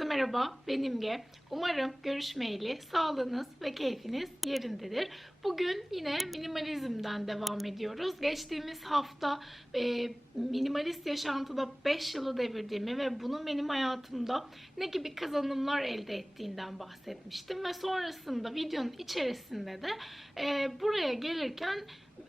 Herkese merhaba, ben İmge. Umarım görüşmeyeli sağlığınız ve keyfiniz yerindedir. Bugün yine minimalizmden devam ediyoruz. Geçtiğimiz hafta e, minimalist yaşantıda 5 yılı devirdiğimi ve bunun benim hayatımda ne gibi kazanımlar elde ettiğinden bahsetmiştim. Ve sonrasında videonun içerisinde de e, buraya gelirken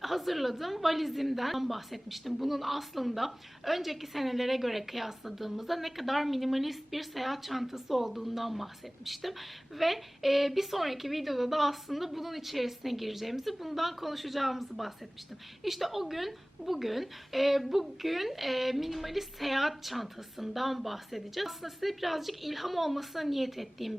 hazırladığım valizimden bahsetmiştim. Bunun aslında önceki senelere göre kıyasladığımızda ne kadar minimalist bir seyahat çantası olduğundan bahsetmiştim. Ve e, bir sonraki videoda da aslında bunun içerisine gireceğimizi, bundan konuşacağımızı bahsetmiştim. İşte o gün bugün, e, bugün e, minimalist seyahat çantasından bahsedeceğiz. Aslında size birazcık ilham olmasına niyet ettiğim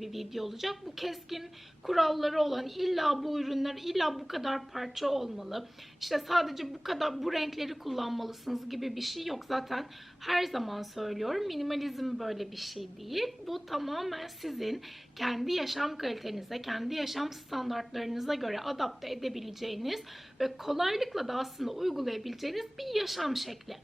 bir video olacak. Bu keskin kuralları olan illa bu ürünler illa bu kadar parça olmalı. İşte sadece bu kadar bu renkleri kullanmalısınız gibi bir şey yok. Zaten her zaman söylüyorum minimalizm böyle bir şey değil. Bu tamamen sizin kendi yaşam kalitenize, kendi yaşam standartlarınıza göre adapte edebileceğiniz ve kolaylıkla da aslında uygulayabileceğiniz bir yaşam şekli.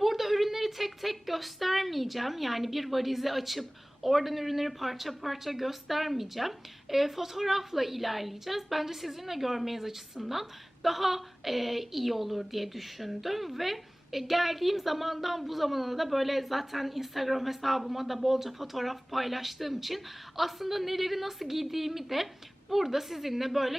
Burada ürünleri tek tek göstermeyeceğim. Yani bir valizi açıp oradan ürünleri parça parça göstermeyeceğim. E, fotoğrafla ilerleyeceğiz. Bence sizinle görmeniz açısından daha e, iyi olur diye düşündüm ve e, geldiğim zamandan bu zamana da böyle zaten Instagram hesabıma da bolca fotoğraf paylaştığım için aslında neleri nasıl giydiğimi de burada sizinle böyle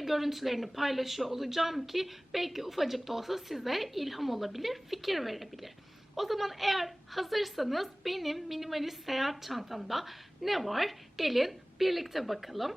görüntülerini paylaşıyor olacağım ki belki ufacık da olsa size ilham olabilir, fikir verebilir. O zaman eğer hazırsanız benim minimalist seyahat çantamda ne var? Gelin birlikte bakalım.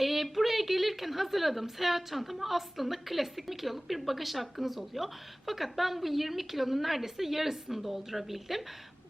Ee, buraya gelirken hazırladığım seyahat çantama aslında klasik 20 kiloluk bir bagaj hakkınız oluyor. Fakat ben bu 20 kilonun neredeyse yarısını doldurabildim.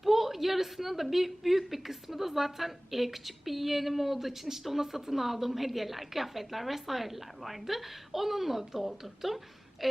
Bu yarısının da bir büyük bir kısmı da zaten e, küçük bir yeğenim olduğu için işte ona satın aldığım hediyeler, kıyafetler vesaireler vardı. Onunla doldurdum. E,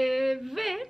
ve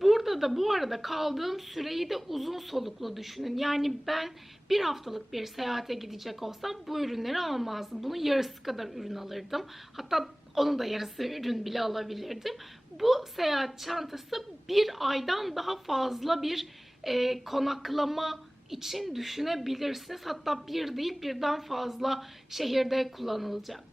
Burada da bu arada kaldığım süreyi de uzun soluklu düşünün. Yani ben bir haftalık bir seyahate gidecek olsam bu ürünleri almazdım. Bunun yarısı kadar ürün alırdım. Hatta onun da yarısı ürün bile alabilirdim. Bu seyahat çantası bir aydan daha fazla bir e, konaklama için düşünebilirsiniz. Hatta bir değil birden fazla şehirde kullanılacak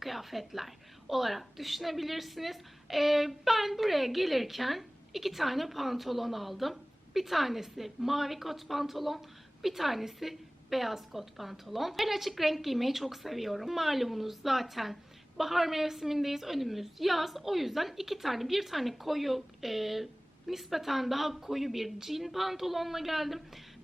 kıyafetler olarak düşünebilirsiniz. E, ben buraya gelirken iki tane pantolon aldım. Bir tanesi mavi kot pantolon, bir tanesi beyaz kot pantolon. Ben açık renk giymeyi çok seviyorum. Malumunuz zaten bahar mevsimindeyiz. Önümüz yaz. O yüzden iki tane, bir tane koyu, e, nispeten daha koyu bir jean pantolonla geldim.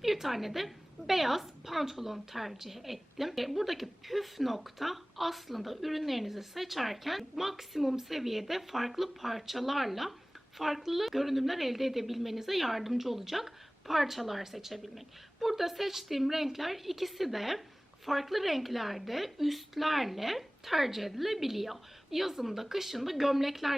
Bir tane de beyaz pantolon tercih ettim. E, buradaki püf nokta aslında ürünlerinizi seçerken maksimum seviyede farklı parçalarla farklı görünümler elde edebilmenize yardımcı olacak parçalar seçebilmek. Burada seçtiğim renkler ikisi de farklı renklerde üstlerle tercih edilebiliyor. Yazında, kışında gömlekler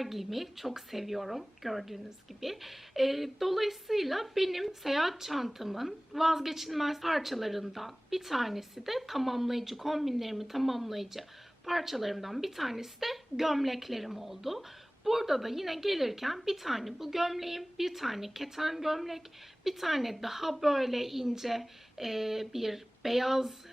giymeyi çok seviyorum gördüğünüz gibi. E, dolayısıyla benim seyahat çantamın vazgeçilmez parçalarından bir tanesi de tamamlayıcı, kombinlerimi tamamlayıcı parçalarımdan bir tanesi de gömleklerim oldu. Burada da yine gelirken bir tane bu gömleğim, bir tane keten gömlek, bir tane daha böyle ince e, bir beyaz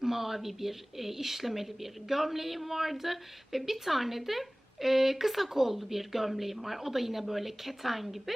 mavi bir e, işlemeli bir gömleğim vardı. Ve bir tane de e, kısa kollu bir gömleğim var. O da yine böyle keten gibi.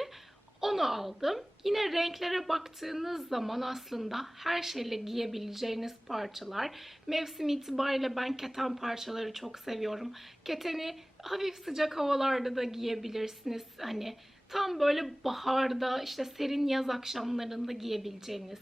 Onu aldım. Yine renklere baktığınız zaman aslında her şeyle giyebileceğiniz parçalar. Mevsim itibariyle ben keten parçaları çok seviyorum. Keteni hafif sıcak havalarda da giyebilirsiniz. Hani tam böyle baharda işte serin yaz akşamlarında giyebileceğiniz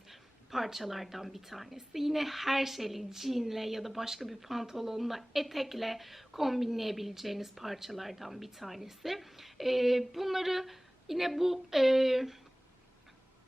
parçalardan bir tanesi. Yine her şeyle, jeanle ya da başka bir pantolonla, etekle kombinleyebileceğiniz parçalardan bir tanesi. Ee, bunları yine bu e,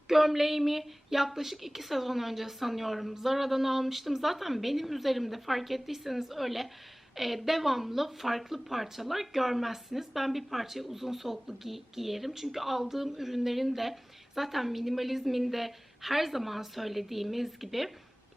gömleğimi yaklaşık iki sezon önce sanıyorum Zara'dan almıştım. Zaten benim üzerimde fark ettiyseniz öyle e, devamlı farklı parçalar görmezsiniz. Ben bir parçayı uzun soluklu gi- giyerim. Çünkü aldığım ürünlerin de zaten minimalizmin de her zaman söylediğimiz gibi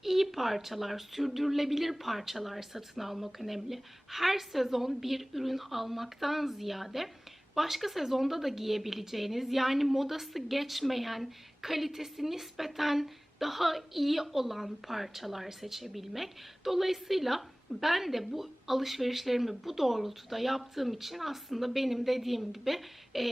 iyi parçalar, sürdürülebilir parçalar satın almak önemli. Her sezon bir ürün almaktan ziyade başka sezonda da giyebileceğiniz yani modası geçmeyen, kalitesi nispeten daha iyi olan parçalar seçebilmek. Dolayısıyla ben de bu alışverişlerimi bu doğrultuda yaptığım için aslında benim dediğim gibi e,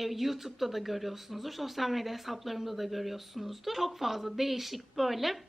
YouTube'da da görüyorsunuzdur, sosyal medya hesaplarımda da görüyorsunuzdur. Çok fazla değişik böyle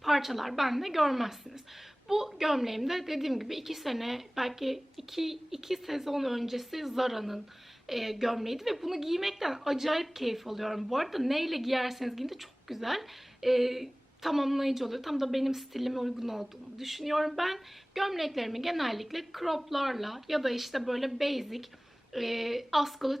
parçalar bende görmezsiniz. Bu gömleğimde dediğim gibi iki sene belki iki, iki sezon öncesi Zara'nın e, gömleğiydi ve bunu giymekten acayip keyif alıyorum. Bu arada neyle giyerseniz giyin de çok güzel e, tamamlayıcı oluyor. Tam da benim stilime uygun olduğunu düşünüyorum. Ben gömleklerimi genellikle croplarla ya da işte böyle basic e, askılı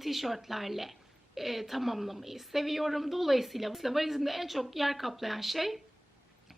tişörtlerle e, tamamlamayı seviyorum. Dolayısıyla valizimde en çok yer kaplayan şey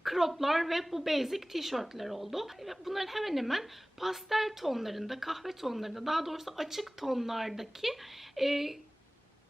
croplar ve bu basic tişörtler oldu. Bunların hemen hemen pastel tonlarında, kahve tonlarında, daha doğrusu açık tonlardaki e,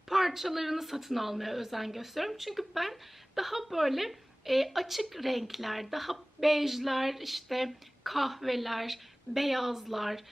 parçalarını satın almaya özen gösteriyorum. Çünkü ben daha böyle e, açık renkler, daha bejler, işte kahveler, beyazlar,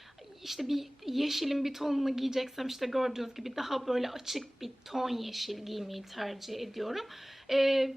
işte bir yeşilin bir tonunu giyeceksem işte gördüğünüz gibi daha böyle açık bir ton yeşil giymeyi tercih ediyorum. E,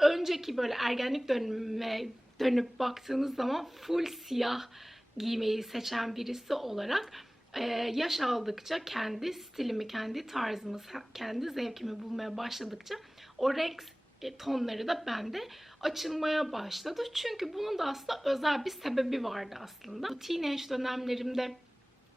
önceki böyle ergenlik dönemime dönüp baktığınız zaman full siyah giymeyi seçen birisi olarak e, yaş aldıkça kendi stilimi, kendi tarzımı, kendi zevkimi bulmaya başladıkça o renk e, tonları da bende açılmaya başladı. Çünkü bunun da aslında özel bir sebebi vardı aslında. Bu teenage dönemlerimde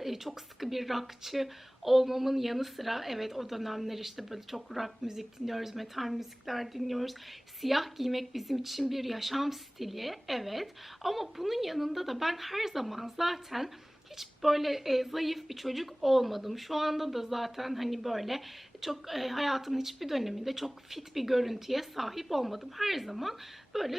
e, çok sıkı bir rockçı olmamın yanı sıra evet o dönemler işte böyle çok rock müzik dinliyoruz, metal müzikler dinliyoruz. Siyah giymek bizim için bir yaşam stili evet ama bunun yanında da ben her zaman zaten hiç böyle e, zayıf bir çocuk olmadım. Şu anda da zaten hani böyle çok e, hayatımın hiçbir döneminde çok fit bir görüntüye sahip olmadım. Her zaman böyle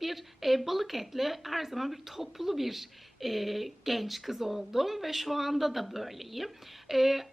bir e, balık etli, her zaman bir toplu bir e, genç kız oldum ve şu anda da böyleyim. E,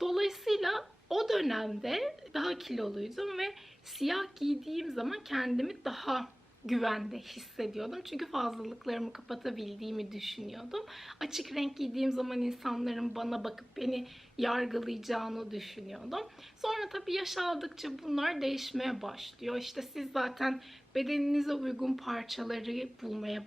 dolayısıyla o dönemde daha kiloluydum ve siyah giydiğim zaman kendimi daha güvende hissediyordum. Çünkü fazlalıklarımı kapatabildiğimi düşünüyordum. Açık renk giydiğim zaman insanların bana bakıp beni yargılayacağını düşünüyordum. Sonra tabii yaş aldıkça bunlar değişmeye başlıyor. İşte siz zaten bedeninize uygun parçaları bulmaya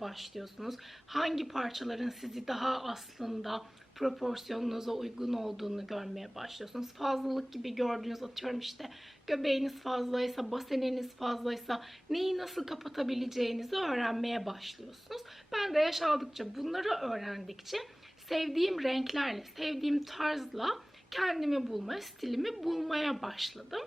başlıyorsunuz. Hangi parçaların sizi daha aslında proporsiyonunuza uygun olduğunu görmeye başlıyorsunuz. Fazlalık gibi gördüğünüz atıyorum işte göbeğiniz fazlaysa, baseniniz fazlaysa neyi nasıl kapatabileceğinizi öğrenmeye başlıyorsunuz. Ben de yaş aldıkça bunları öğrendikçe sevdiğim renklerle, sevdiğim tarzla kendimi bulmaya, stilimi bulmaya başladım.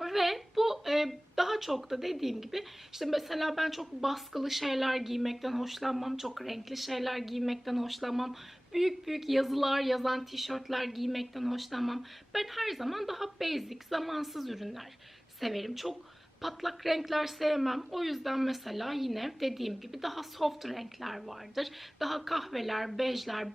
Ve bu e, daha çok da dediğim gibi işte mesela ben çok baskılı şeyler giymekten hoşlanmam. Çok renkli şeyler giymekten hoşlanmam. Büyük büyük yazılar yazan tişörtler giymekten hoşlanmam. Ben her zaman daha basic, zamansız ürünler severim. Çok patlak renkler sevmem. O yüzden mesela yine dediğim gibi daha soft renkler vardır. Daha kahveler, bejler,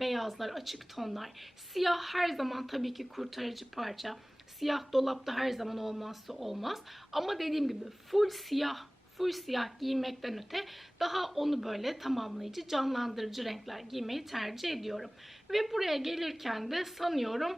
beyazlar, açık tonlar. Siyah her zaman tabii ki kurtarıcı parça. Siyah dolapta her zaman olmazsa olmaz. Ama dediğim gibi full siyah full siyah giymekten öte daha onu böyle tamamlayıcı, canlandırıcı renkler giymeyi tercih ediyorum. Ve buraya gelirken de sanıyorum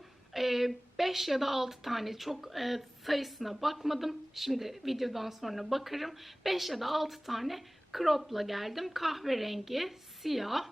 5 ya da 6 tane çok e, sayısına bakmadım. Şimdi videodan sonra bakarım. 5 ya da 6 tane cropla geldim. Kahverengi, siyah,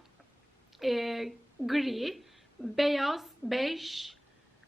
e, gri, beyaz, bej,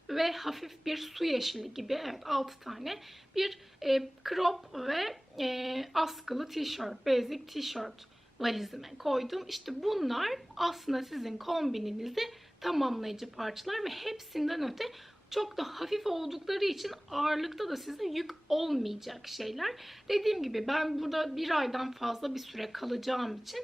ve hafif bir su yeşili gibi evet 6 tane bir e, crop ve e, askılı tişört, basic tişört valizime koydum. İşte bunlar aslında sizin kombininizi tamamlayıcı parçalar ve hepsinden öte çok da hafif oldukları için ağırlıkta da size yük olmayacak şeyler. Dediğim gibi ben burada bir aydan fazla bir süre kalacağım için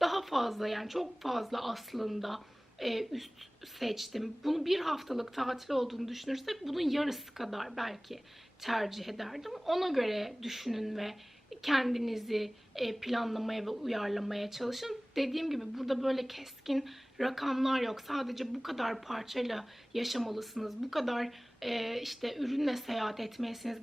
daha fazla yani çok fazla aslında e, üst seçtim. Bunu bir haftalık tatil olduğunu düşünürsek bunun yarısı kadar belki tercih ederdim. Ona göre düşünün ve kendinizi e, planlamaya ve uyarlamaya çalışın. Dediğim gibi burada böyle keskin rakamlar yok. Sadece bu kadar parçayla yaşamalısınız. Bu kadar e, işte ürünle seyahat etmelisiniz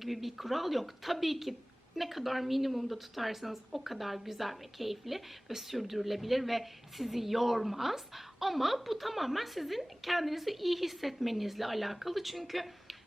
gibi bir kural yok. Tabii ki ne kadar minimumda tutarsanız o kadar güzel ve keyifli ve sürdürülebilir ve sizi yormaz. Ama bu tamamen sizin kendinizi iyi hissetmenizle alakalı. Çünkü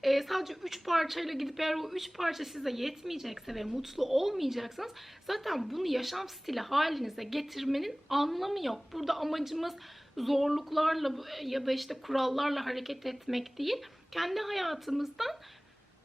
e, sadece 3 parçayla gidip eğer o 3 parça size yetmeyecekse ve mutlu olmayacaksanız zaten bunu yaşam stili halinize getirmenin anlamı yok. Burada amacımız zorluklarla ya da işte kurallarla hareket etmek değil. Kendi hayatımızdan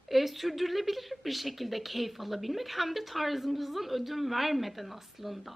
e, sürdürülebilir bir şekilde keyif alabilmek hem de tarzımızdan ödün vermeden aslında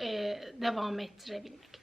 e, devam ettirebilmek.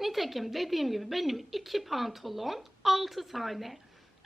Nitekim dediğim gibi benim iki pantolon, altı tane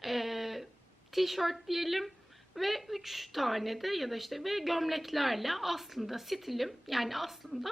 e, tişört diyelim ve üç tane de ya da işte ve gömleklerle aslında stilim yani aslında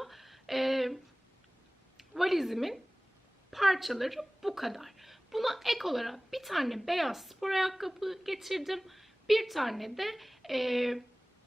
e, valizimin parçaları bu kadar. Buna ek olarak bir tane beyaz spor ayakkabı getirdim. Bir tane de e,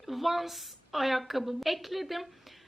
Vans ayakkabı ekledim.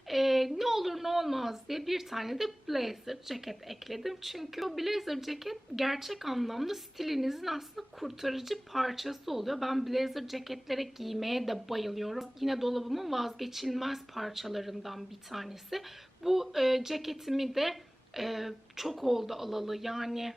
E, ne olur ne olmaz diye bir tane de blazer ceket ekledim. Çünkü o blazer ceket gerçek anlamda stilinizin aslında kurtarıcı parçası oluyor. Ben blazer ceketlere giymeye de bayılıyorum. Yine dolabımın vazgeçilmez parçalarından bir tanesi. Bu e, ceketimi de e, çok oldu alalı. Yani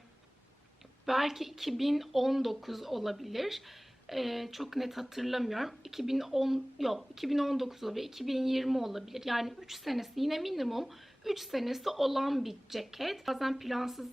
belki 2019 olabilir. Ee, çok net hatırlamıyorum. 2010 yok 2019 olabilir, 2020 olabilir. Yani 3 senesi yine minimum 3 senesi olan bir ceket. Bazen plansız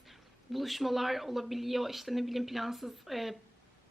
buluşmalar olabiliyor. İşte ne bileyim plansız e,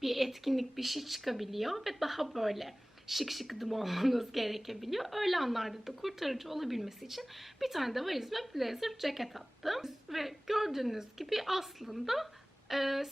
bir etkinlik bir şey çıkabiliyor ve daha böyle şık şık dım olmanız gerekebiliyor. Öyle anlarda da kurtarıcı olabilmesi için bir tane de valizime blazer ceket attım. Ve gördüğünüz gibi aslında e,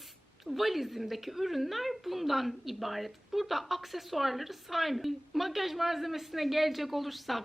valizimdeki ürünler bundan ibaret. Burada aksesuarları saymıyorum. Makyaj malzemesine gelecek olursak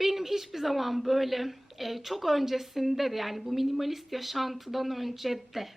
benim hiçbir zaman böyle e, çok öncesinde de yani bu minimalist yaşantıdan önce de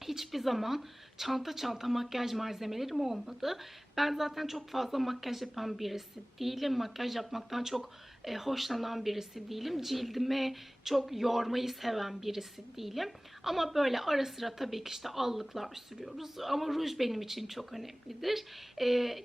hiçbir zaman çanta çanta makyaj malzemelerim olmadı. Ben zaten çok fazla makyaj yapan birisi değilim. Makyaj yapmaktan çok e, hoşlanan birisi değilim. Cildime çok yormayı seven birisi değilim. Ama böyle ara sıra tabii ki işte allıklar sürüyoruz. Ama ruj benim için çok önemlidir. E,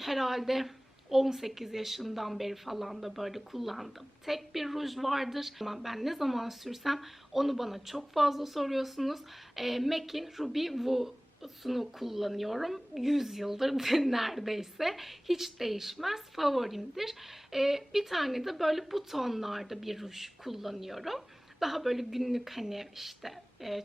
herhalde 18 yaşından beri falan da böyle kullandım. Tek bir ruj vardır ama ben ne zaman sürsem onu bana çok fazla soruyorsunuz. E, MAC'in Ruby Woo sunu kullanıyorum. 100 yıldır neredeyse. Hiç değişmez. Favorimdir. Ee, bir tane de böyle bu tonlarda bir ruj kullanıyorum. Daha böyle günlük hani işte e,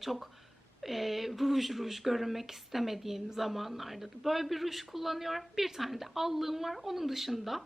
çok e, ruj ruj görünmek istemediğim zamanlarda da böyle bir ruj kullanıyorum. Bir tane de allığım var. Onun dışında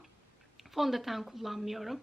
fondöten kullanmıyorum.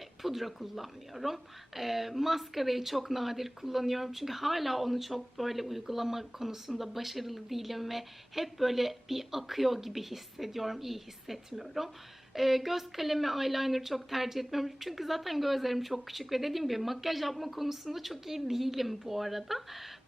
E, pudra kullanmıyorum. E, maskarayı çok nadir kullanıyorum. Çünkü hala onu çok böyle uygulama konusunda başarılı değilim ve hep böyle bir akıyor gibi hissediyorum. iyi hissetmiyorum. E, göz kalemi, eyeliner çok tercih etmiyorum. Çünkü zaten gözlerim çok küçük ve dediğim gibi makyaj yapma konusunda çok iyi değilim bu arada.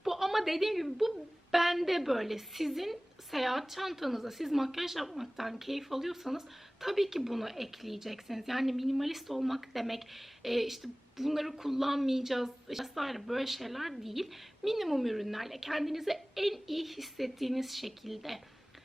Bu ama dediğim gibi bu bende böyle. Sizin seyahat çantanıza siz makyaj yapmaktan keyif alıyorsanız tabii ki bunu ekleyeceksiniz. Yani minimalist olmak demek e, işte bunları kullanmayacağız vesaire böyle şeyler değil. Minimum ürünlerle kendinizi en iyi hissettiğiniz şekilde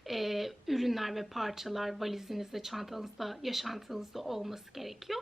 e, ürünler ve parçalar valizinizde, çantanızda, yaşantınızda olması gerekiyor.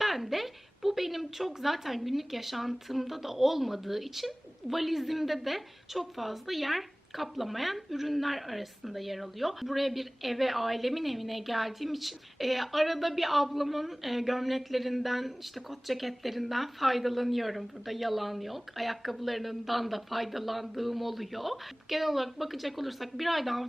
Ben de bu benim çok zaten günlük yaşantımda da olmadığı için valizimde de çok fazla yer kaplamayan ürünler arasında yer alıyor. Buraya bir eve, ailemin evine geldiğim için e, arada bir ablamın e, gömleklerinden, işte kot ceketlerinden faydalanıyorum burada. Yalan yok. Ayakkabılarından da faydalandığım oluyor. Genel olarak bakacak olursak bir aydan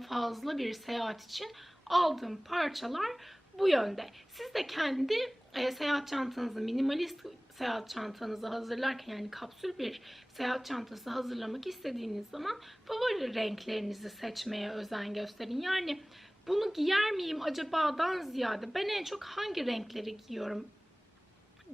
fazla bir seyahat için aldığım parçalar bu yönde. Siz de kendi e, seyahat çantanızı minimalist seyahat çantanızı hazırlarken yani kapsül bir seyahat çantası hazırlamak istediğiniz zaman favori renklerinizi seçmeye özen gösterin. Yani bunu giyer miyim acaba'dan ziyade ben en çok hangi renkleri giyiyorum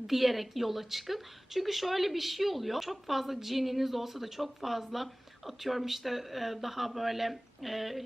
diyerek yola çıkın. Çünkü şöyle bir şey oluyor. Çok fazla jeaniniz olsa da çok fazla atıyorum işte e, daha böyle e,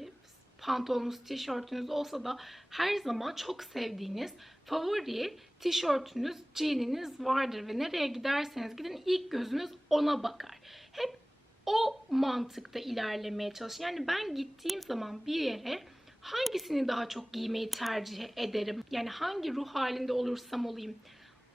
pantolonunuz, tişörtünüz olsa da her zaman çok sevdiğiniz favori tişörtünüz, jeaniniz vardır ve nereye giderseniz gidin ilk gözünüz ona bakar. Hep o mantıkta ilerlemeye çalışın. Yani ben gittiğim zaman bir yere hangisini daha çok giymeyi tercih ederim? Yani hangi ruh halinde olursam olayım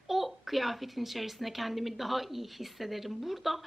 o kıyafetin içerisinde kendimi daha iyi hissederim. Burada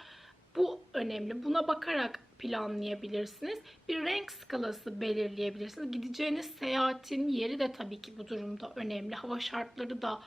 Bu önemli. Buna bakarak planlayabilirsiniz. Bir renk skalası belirleyebilirsiniz. Gideceğiniz seyahatin yeri de tabii ki bu durumda önemli. Hava şartları da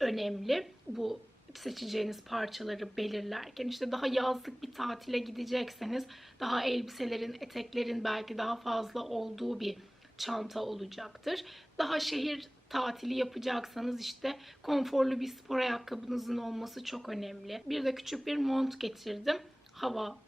önemli. Bu seçeceğiniz parçaları belirlerken işte daha yazlık bir tatile gidecekseniz daha elbiselerin, eteklerin belki daha fazla olduğu bir çanta olacaktır. Daha şehir tatili yapacaksanız işte konforlu bir spor ayakkabınızın olması çok önemli. Bir de küçük bir mont getirdim. Hava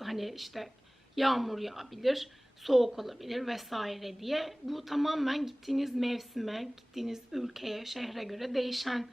hani işte yağmur yağabilir, soğuk olabilir vesaire diye. Bu tamamen gittiğiniz mevsime, gittiğiniz ülkeye, şehre göre değişen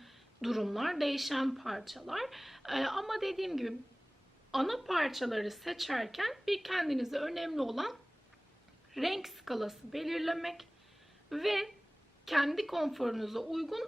durumlar, değişen parçalar. Ee, ama dediğim gibi ana parçaları seçerken bir kendinize önemli olan renk skalası belirlemek ve kendi konforunuza uygun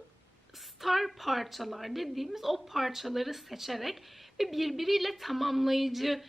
star parçalar dediğimiz o parçaları seçerek ve birbiriyle tamamlayıcı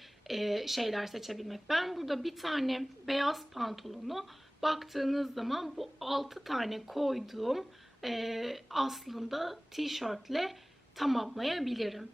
şeyler seçebilmek. Ben burada bir tane beyaz pantolonu baktığınız zaman bu 6 tane koyduğum aslında tişörtle tamamlayabilirim.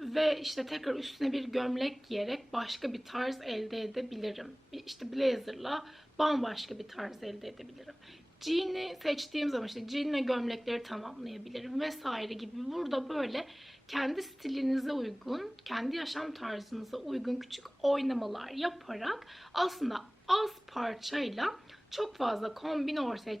Ve işte tekrar üstüne bir gömlek giyerek başka bir tarz elde edebilirim. İşte blazerla bambaşka bir tarz elde edebilirim. Jean'i seçtiğim zaman işte jeanle gömlekleri tamamlayabilirim vesaire gibi. Burada böyle kendi stilinize uygun, kendi yaşam tarzınıza uygun küçük oynamalar yaparak aslında az parçayla çok fazla kombin ortaya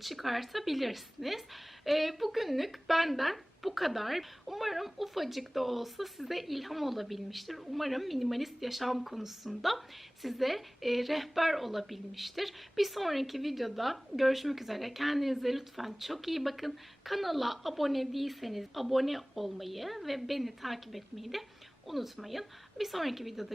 çıkartabilirsiniz. E, bugünlük benden bu kadar. Umarım ufacık da olsa size ilham olabilmiştir. Umarım minimalist yaşam konusunda size e, rehber olabilmiştir. Bir sonraki videoda görüşmek üzere. Kendinize lütfen çok iyi bakın. Kanala abone değilseniz abone olmayı ve beni takip etmeyi de unutmayın. Bir sonraki videoda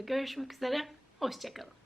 görüşmek üzere. Hoşçakalın.